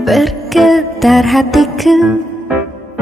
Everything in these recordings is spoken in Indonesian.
Bergetar hatiku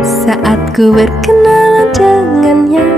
saat ku berkenalan dengannya.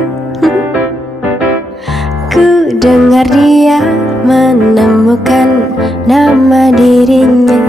Ku dengar dia menemukan nama dirinya.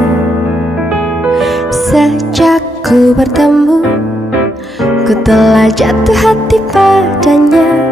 Sejak ku bertemu Ku telah jatuh hati padanya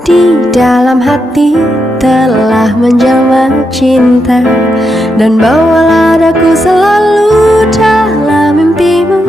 Di dalam hati telah menjelma cinta Dan bawalah daku selalu dalam mimpimu.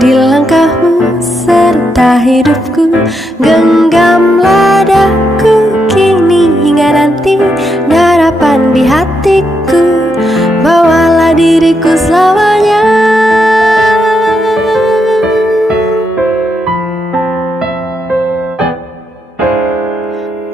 Di langkahmu serta hidupku Genggamlah daku kini hingga nanti. Harapan di hatiku Bawalah diriku selamanya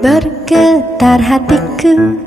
Bergetar hatiku.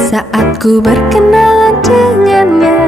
Saat ku berkenalan dengannya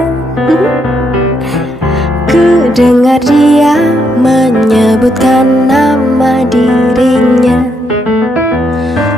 Ku dengar dia menyebutkan nama dirinya.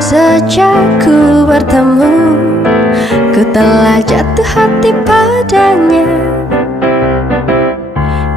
Sejak ku bertemu Ku telah jatuh hati padanya.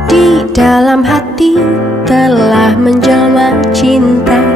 Di dalam hati telah menjelma cinta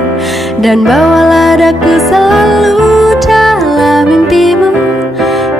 dan bawalah daku selalu dalam mimpimu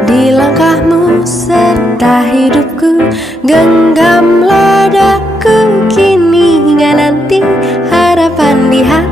Di langkahmu serta hidupku. Genggamlah daku kini hingga nanti Harapan di hatiku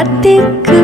hatiku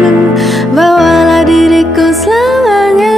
Bawalah diriku selamanya.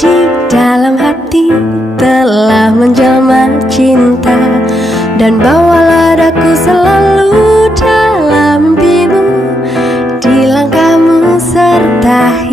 Di dalam hati telah menjelma cinta Dan bawalah daku selalu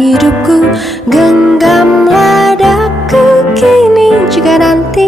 hidupku Genggamlah daku kini Jika nanti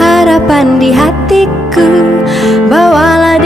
harapan di hatiku. Bawalah